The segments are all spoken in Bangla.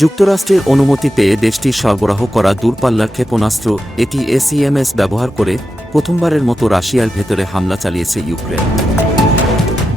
যুক্তরাষ্ট্রের অনুমতি পেয়ে দেশটির সরবরাহ করা দূরপাল্লার ক্ষেপণাস্ত্র, এটি এসইএমএস ব্যবহার করে প্রথমবারের মতো রাশিয়ার ভেতরে হামলা চালিয়েছে ইউক্রেন।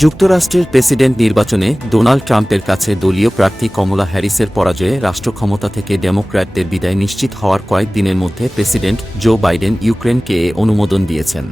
যুক্তরাষ্ট্রের প্রেসিডেন্ট নির্বাচনে ডোনাল্ড ট্রাম্পের কাছে দলীয় প্রার্থী কমলা হ্যারিসের পরাজয়ে রাষ্ট্র ক্ষমতা থেকে ডেমোক্র্যাটদের বিদায় নিশ্চিত হওয়ার কয়েকদিনের মধ্যে প্রেসিডেন্ট জো বাইডেন ইউক্রেনকে এ অনুমোদন দিয়েছেন।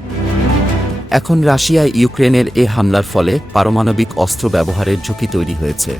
এখন রাশিয়ায় ইউক্রেনের এ হামলার ফলে পারমাণবিক অস্ত্র ব্যবহারের ঝুঁকি তৈরি হয়েছে।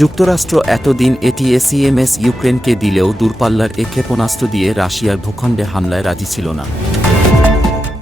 যুক্তরাষ্ট্র এতদিন এটি এসিএমএস ইউক্রেনকে দিলেও দূরপাল্লার এ ক্ষেপণাস্ত্র দিয়ে রাশিয়ার ভূখণ্ডে হামলায় রাজি ছিল না।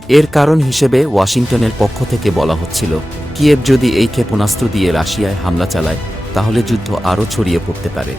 এর কারণ হিসেবে ওয়াশিংটনের পক্ষ থেকে বলা হচ্ছিল, কিয়েভ যদি এই ক্ষেপণাস্ত্র দিয়ে রাশিয়ায় হামলা চালায়, তাহলে যুদ্ধ আরও ছড়িয়ে পড়তে পারে।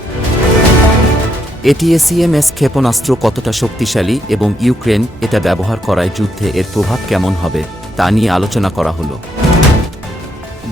এটি এটিএসিএমএস ক্ষেপণাস্ত্র কতটা শক্তিশালী এবং ইউক্রেন এটা ব্যবহার করায় যুদ্ধে এর প্রভাব কেমন হবে, তা নিয়ে আলোচনা করা হলো।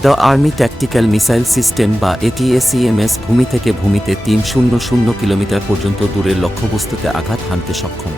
The army tactical missile system বা এটিএসিএমএস ভূমি থেকে ভূমিতে তিন শূন্য শূন্য কিলোমিটার পর্যন্ত দূরের লক্ষ্যবস্তুতে আঘাত হানতে সক্ষম।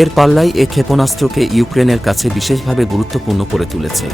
এর পাল্লাই এ ক্ষেপণাস্ত্রকে ইউক্রেনের কাছে বিশেষভাবে গুরুত্বপূর্ণ করে তুলেছে।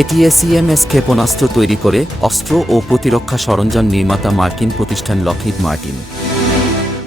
এটিএসিএমএস ক্ষেপণাস্ত্র তৈরি করে অস্ত্র ও প্রতিরক্ষা সরঞ্জাম নির্মাতা মার্কিন প্রতিষ্ঠান লকহিড মার্টিন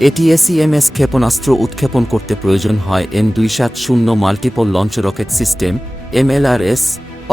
এটিএসিএমএস ক্ষেপণাস্ত্র উৎক্ষেপণ করতে প্রয়োজন হয় এম দুই সাত শূন্য multiple launch rocket system MLRS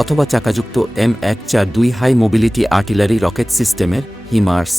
অথবা চাকাযুক্ত এম এক চার দুই হাই মোবিলিটি আর্টিলারি রকেট সিস্টেমের হিমার্স।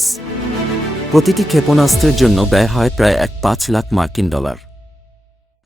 প্রতিটি ক্ষেপণাস্ত্রের জন্য ব্যয় হয় প্রায় এক পাঁচ লাখ মার্কিন ডলার।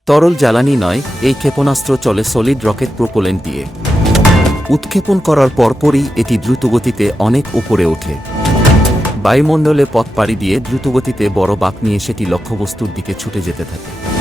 তরল জ্বালানি নয়, এই ক্ষেপণাস্ত্র চলে সলিড রকেট প্রোপোলেন্ট দিয়ে। উৎক্ষেপণ করার পরপরই এটি দ্রুতগতিতে অনেক উপরে ওঠে। বায়ুমণ্ডলে পথ পাড়ি দিয়ে দ্রুতগতিতে বড় বাঁক নিয়ে সেটি লক্ষ্যবস্তুর দিকে ছুটে যেতে থাকে।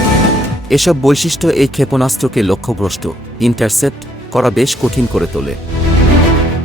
এসব বৈশিষ্ট্য এই ক্ষেপণাস্ত্রকে লক্ষ্যভ্রষ্ট, ইন্টারসেপ্ট করা বেশ কঠিন করে তোলে।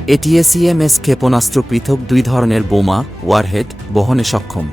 এটিএসিএমএস ক্ষেপণাস্ত্র পৃথক দুই ধরনের বোমা, ওয়ারহেড, বহনে সক্ষম।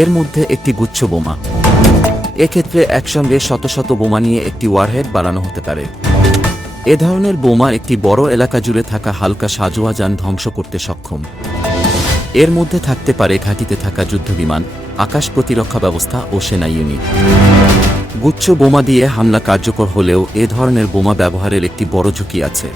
এর মধ্যে একটি গুচ্ছ বোমা। এক্ষেত্রে একসঙ্গে শত শত বোমা নিয়ে একটি ওয়ারহেড বানানো হতে পারে। এ ধরনের বোমা একটি বড় এলাকা জুড়ে থাকা হালকা সাজোয়া যান ধ্বংস করতে সক্ষম। এর মধ্যে থাকতে পারে ঘাঁটিতে থাকা যুদ্ধবিমান, আকাশ প্রতিরক্ষা ব্যবস্থা ও সেনা ইউনিট। গুচ্ছ বোমা দিয়ে হামলা কার্যকর হলেও এ ধরনের বোমা ব্যবহারের একটি বড় ঝুঁকি আছে।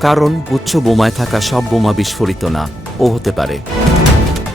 কারণ গুচ্ছ বোমায় থাকা সব বোমা বিস্ফোরিত না, ও হতে পারে।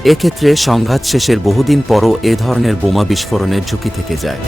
এক্ষেত্রে সংঘাত শেষের বহুদিন পরও এ ধরনের বোমা বিস্ফোরণের ঝুঁকি থেকে যায়।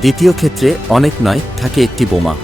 দ্বিতীয় ক্ষেত্রে অনেক নয়, থাকে একটি বোমা।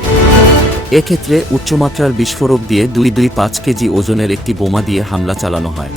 এক্ষেত্রে উচ্চমাত্রার বিস্ফোরক দিয়ে দুই দুই পাঁচ কেজি ওজনের একটি বোমা দিয়ে হামলা চালানো হয়।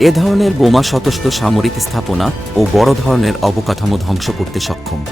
এ ধরনের বোমা শতস্থ সামরিক স্থাপনা ও বড় ধরনের অবকাঠামো ধ্বংস করতে সক্ষম।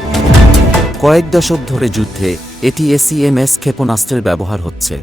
কয়েক দশক ধরে যুদ্ধে এটি এসিএমএস ক্ষেপণাস্ত্রের ব্যবহার হচ্ছে।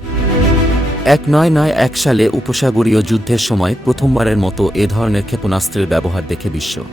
এক নয় নয় এক সালে উপসাগরীয় যুদ্ধের সময় প্রথমবারের মতো এ ধরনের ক্ষেপণাস্ত্রের ব্যবহার দেখে বিশ্ব।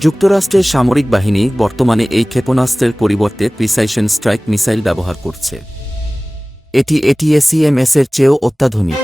যুক্তরাষ্ট্রের সামরিক বাহিনী বর্তমানে এই ক্ষেপণাস্ত্রের পরিবর্তে প্রিসাইশন স্ট্রাইক মিসাইল ব্যবহার করছে। এটি এটিএসিএমএস এর চেয়েও অত্যাধুনিক।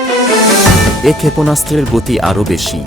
এ ক্ষেপণাস্ত্রের গতি আরও বেশি।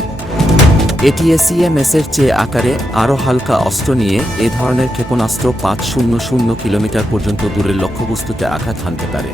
এটিএসিএমএস এর চেয়ে আকারে আরও হালকা অস্ত্র নিয়ে এ ধরনের ক্ষেপণাস্ত্র পাঁচ শূন্য শূন্য কিলোমিটার পর্যন্ত দূরের লক্ষ্যবস্তুতে আঘাত হানতে পারে।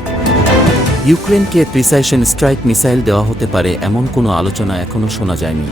ইউক্রেনকে প্রিসাইশন স্ট্রাইক মিসাইল দেওয়া হতে পারে এমন কোনো আলোচনা এখনও শোনা যায়নি।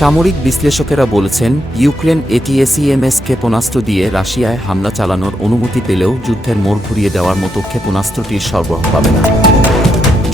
সামরিক বিশ্লেষকেরা বলছেন, ইউক্রেন এটিএসিএমএস ক্ষেপণাস্ত্র দিয়ে রাশিয়ায় হামলা চালানোর অনুমতি পেলেও যুদ্ধের মোড় ঘুরিয়ে দেওয়ার মতো ক্ষেপণাস্ত্রটির সরবরাহ পাবে না।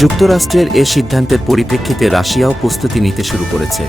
যুক্তরাষ্ট্রের এ সিদ্ধান্তের পরিপ্রেক্ষিতে রাশিয়াও প্রস্তুতি নিতে শুরু করেছে।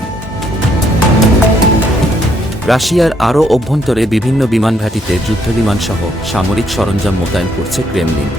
রাশিয়ার আরও অভ্যন্তরে বিভিন্ন বিমান ঘাঁটিতে যুদ্ধবিমানসহ সামরিক সরঞ্জাম মোতায়েন করছে ক্রেমলিন।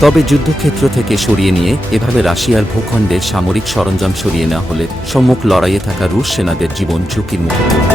তবে যুদ্ধক্ষেত্র থেকে সরিয়ে নিয়ে এভাবে রাশিয়ার ভূখণ্ডে সামরিক সরঞ্জাম সরিয়ে না হলে সম্মুখ লড়াইয়ে থাকা রুশ সেনাদের জীবন ঝুঁকির মুখে পড়বে।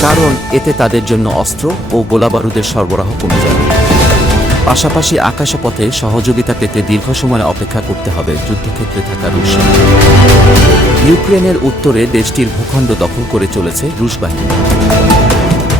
কারণ এতে তাদের জন্য অস্ত্র ও গোলাবারুদের সরবরাহ কমে যাবে। পাশাপাশি আকাশপথে সহযোগিতা পেতে দীর্ঘ সময় অপেক্ষা করতে হবে যুদ্ধক্ষেত্রে থাকা রুশ ইউক্রেনের উত্তরে দেশটির ভূখণ্ড দখল করে চলেছে রুশ বাহিনী।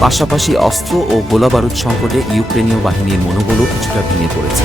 পাশাপাশি অস্ত্র ও গোলাবারুদ সংকটে ইউক্রেনীয় বাহিনীর মনোবলও কিছুটা ভেঙে পড়েছে।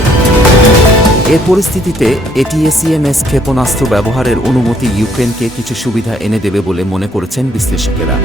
এ পরিস্থিতিতে এটিএসিএমএস ক্ষেপণাস্ত্র ব্যবহারের অনুমতি ইউক্রেনকে কিছু সুবিধা এনে দেবে বলে মনে করেছেন বিশ্লেষকেরা।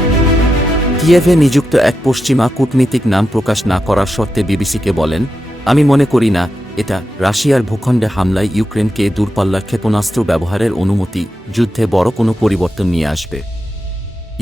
কিয়েভে নিযুক্ত এক পশ্চিমা কূটনীতিক নাম প্রকাশ না করার শর্তে বিবিসিকে বলেন, আমি মনে করি না, এটা রাশিয়ার ভূখণ্ডে হামলায় ইউক্রেনকে দূরপাল্লার ক্ষেপণাস্ত্র ব্যবহারের অনুমতি, যুদ্ধে বড় কোনো পরিবর্তন নিয়ে আসবে।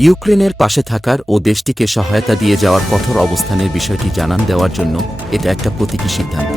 ইউক্রেনের পাশে থাকার ও দেশটিকে সহায়তা দিয়ে যাওয়ার কঠোর অবস্থানের বিষয়টি জানান দেওয়ার জন্য এটা একটা প্রতীকী সিদ্ধান্ত।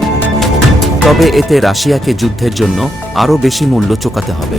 তবে এতে রাশিয়াকে যুদ্ধের জন্য আরও বেশি মূল্য চোকাতে হবে।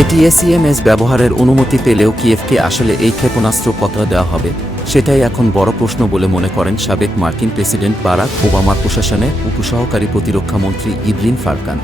এটিএসিএমএস ব্যবহারের অনুমতি পেলেও কিয়েভকে আসলে এই ক্ষেপণাস্ত্র কত দেওয়া হবে, সেটাই এখন বড় প্রশ্ন বলে মনে করেন সাবেক মার্কিন প্রেসিডেন্ট বারাক ওবামার প্রশাসনের উপসহকারী প্রতিরক্ষা মন্ত্রী ইভলিন ফারকান।